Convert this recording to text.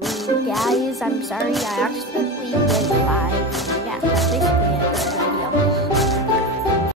Guys, I'm sorry I accidentally